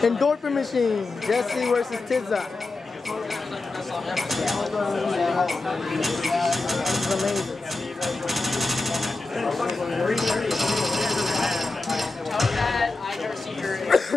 Endorphinmachine. Jesse versus Tiza.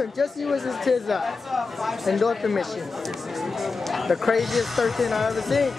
Jesse versus Tiza. Endorphin machine. The craziest 13 I've ever seen.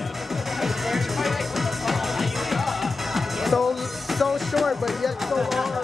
So so short, but yet so hard.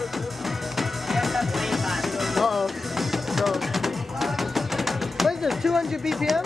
Is 200 BPM?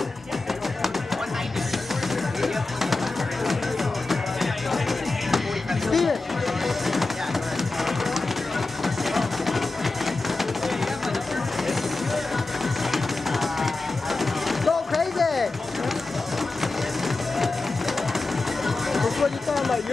What you talking about,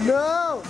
no.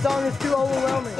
Song is too overwhelming.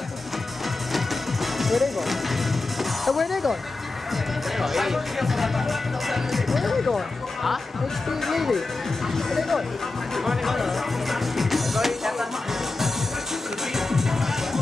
Where they going? Hey, where they going? Where are they going? Huh? HP is leaving. Where they going?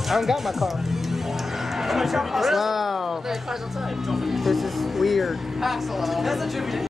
I don't got my car. Wow. This is weird. That's a tribute.